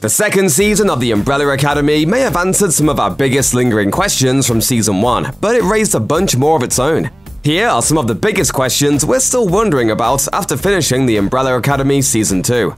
The second season of The Umbrella Academy may have answered some of our biggest lingering questions from season 1, but it raised a bunch more of its own. Here are some of the biggest questions we're still wondering about after finishing The Umbrella Academy Season 2.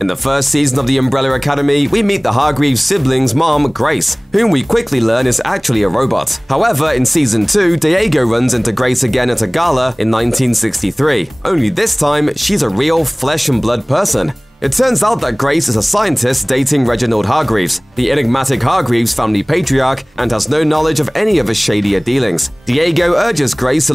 In the first season of The Umbrella Academy, we meet the Hargreeves siblings' mom, Grace, whom we quickly learn is actually a robot. However, in Season 2, Diego runs into Grace again at a gala in 1963, only this time she's a real flesh and blood person. It turns out that Grace is a scientist dating Reginald Hargreeves, the enigmatic Hargreeves family patriarch, and has no knowledge of any of his shadier dealings. Diego urges Grace to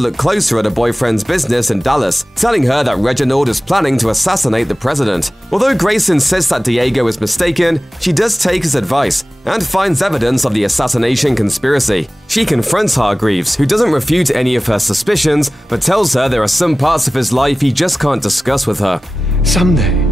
look closer at her boyfriend's business in Dallas, telling her that Reginald is planning to assassinate the president. Although Grace insists that Diego is mistaken, she does take his advice and finds evidence of the assassination conspiracy. She confronts Hargreeves, who doesn't refute any of her suspicions, but tells her there are some parts of his life he just can't discuss with her. Someday,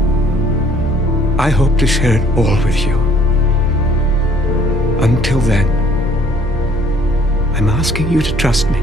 I hope to share it all with you. Until then, I'm asking you to trust me.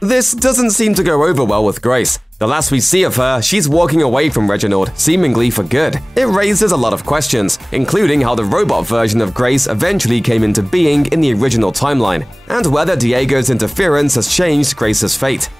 This doesn't seem to go over well with Grace. The last we see of her, she's walking away from Reginald, seemingly for good. It raises a lot of questions, including how the robot version of Grace eventually came into being in the original timeline, and whether Diego's interference has changed Grace's fate.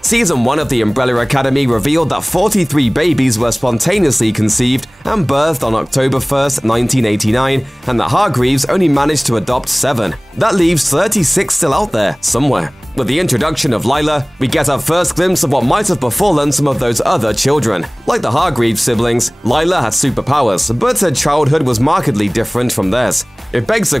Season 1 of The Umbrella Academy revealed that 43 babies were spontaneously conceived and birthed on October 1, 1989, and that Hargreeves only managed to adopt 7. That leaves 36 still out there, somewhere. With the introduction of Lila, we get our first glimpse of what might have befallen some of those other children. Like the Hargreeves siblings, Lila had superpowers, but her childhood was markedly different from theirs. It begs the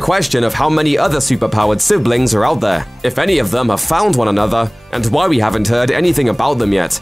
question of how many other superpowered siblings are out there, if any of them have found one another, and why we haven't heard anything about them yet.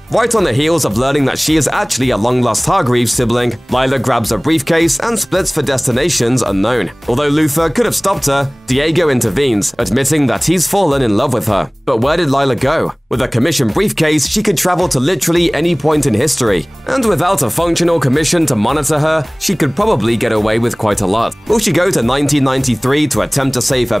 Right on the heels of learning that she is actually a long-lost Hargreeves sibling, Lila grabs a briefcase and splits for destinations unknown. Although Luther could have stopped her, Diego intervenes, admitting that he's fallen in love with her. But where did Lila go? With a commission briefcase, she could travel to literally any point in history. And without a functional commission to monitor her, she could probably get away with quite a lot. Will she go to 1993 to attempt to save her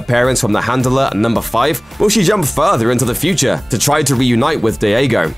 parents from the handler at number 5? Will she jump further into the future to try to reunite with Diego?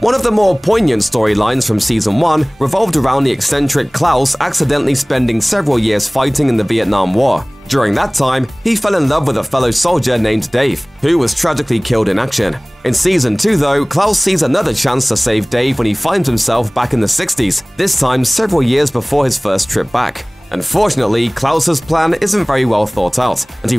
One of the more poignant storylines from Season 1 revolved around the eccentric Klaus accidentally spending several years fighting in the Vietnam War. During that time, he fell in love with a fellow soldier named Dave, who was tragically killed in action. In Season 2, though, Klaus sees another chance to save Dave when he finds himself back in the 60s, this time several years before his first trip back. Unfortunately, Klaus's plan isn't very well thought out, and he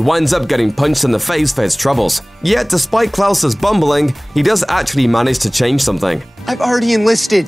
winds up getting punched in the face for his troubles. Yet, despite Klaus's bumbling, he does actually manage to change something. I've already enlisted.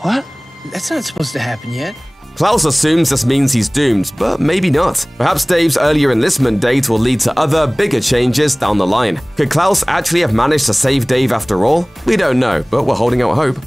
What? That's not supposed to happen yet. Klaus assumes this means he's doomed, but maybe not. Perhaps Dave's earlier enlistment date will lead to other, bigger changes down the line. Could Klaus actually have managed to save Dave after all? We don't know, but we're holding out hope.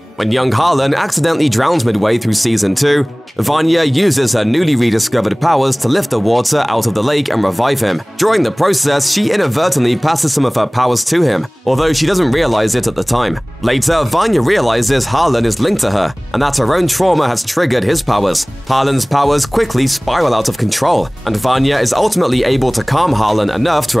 When young Harlan accidentally drowns midway through season 2, Vanya uses her newly rediscovered powers to lift the water out of the lake and revive him. During the process, she inadvertently passes some of her powers to him, although she doesn't realize it at the time. Later, Vanya realizes Harlan is linked to her, and that her own trauma has triggered his powers. Harlan's powers quickly spiral out of control, and Vanya is ultimately able to calm Harlan enough to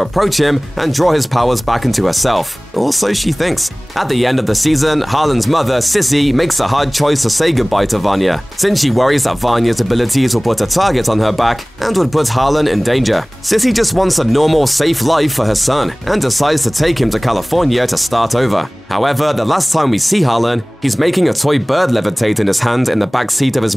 approach him and draw his powers back into herself. Or so she thinks. At the end of the season, Harlan's mother, Sissy, makes a hard choice to say goodbye to Vanya, since she worries that Vanya's abilities will put a target on her back and would put Harlan in danger. Sissy just wants a normal, safe life for her son and decides to take him to California to start over. However, the last time we see Harlan, he's making a toy bird levitate in his hand in the backseat of his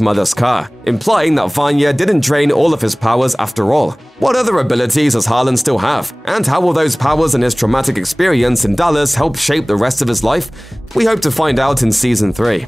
mother's car, implying that Vanya didn't drain all of his powers after all. What other abilities does Harlan still have? And how will those powers and his traumatic experience in Dallas help shape the rest of his life? We hope to find out in Season 3.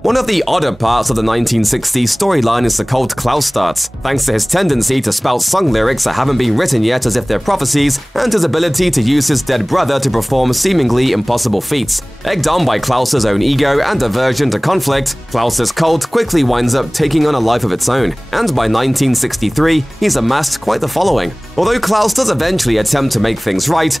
One of the odder parts of the 1960s storyline is the cult Klaus starts, thanks to his tendency to spout song lyrics that haven't been written yet as if they're prophecies, and his ability to use his dead brother to perform seemingly impossible feats. Egged on by Klaus's own ego and aversion to conflict, Klaus's cult quickly winds up taking on a life of its own, and by 1963, he's amassed quite the following. Although Klaus does eventually attempt to make things right,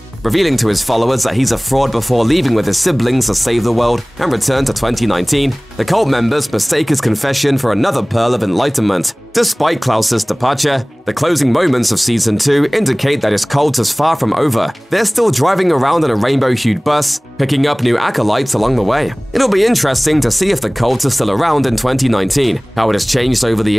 revealing to his followers that he's a fraud before leaving with his siblings to save the world and return to 2019, the cult members mistake his confession for another pearl of enlightenment. Despite Klaus's departure, the closing moments of Season 2 indicate that his cult is far from over. They're still driving around in a rainbow-hued bus, picking up new acolytes along the way. It'll be interesting to see if the cult is still around in 2019, how it has changed over the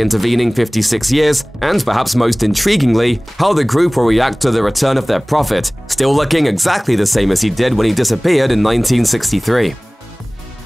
intervening 56 years, and perhaps most intriguingly, how the group will react to the return of their prophet, still looking exactly the same as he did when he disappeared in 1963.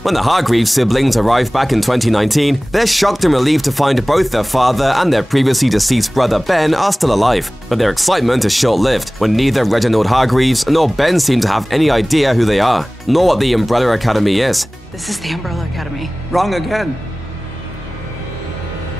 When the Hargreeves siblings arrive back in 2019, they're shocked and relieved to find both their father and their previously deceased brother Ben are still alive. But their excitement is short-lived, when neither Reginald Hargreeves nor Ben seem to have any idea who they are, nor what the Umbrella Academy is. This is the Umbrella Academy. Wrong again.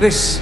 This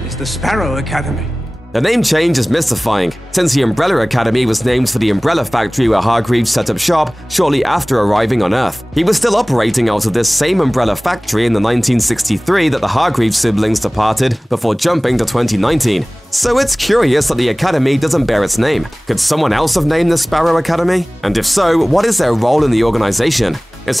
is the Sparrow Academy. The name change is mystifying, since the Umbrella Academy was named for the umbrella factory where Hargreeves set up shop shortly after arriving on Earth. He was still operating out of this same umbrella factory in the 1963 that the Hargreeves siblings departed before jumping to 2019. So it's curious that the Academy doesn't bear its name. Could someone else have named the Sparrow Academy? And if so, what is their role in the organization? Is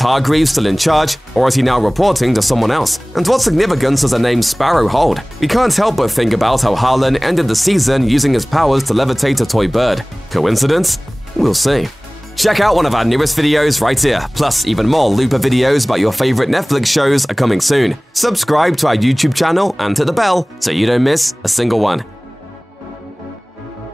Hargreeves still in charge, or is he now reporting to someone else? And what significance does the name Sparrow hold? We can't help but think about how Harlan ended the season using his powers to levitate a toy bird. Coincidence? We'll see. Check out one of our newest videos right here, plus even more Looper videos about your favorite Netflix shows are coming soon. Subscribe to our YouTube channel and hit the bell so you don't miss a single one.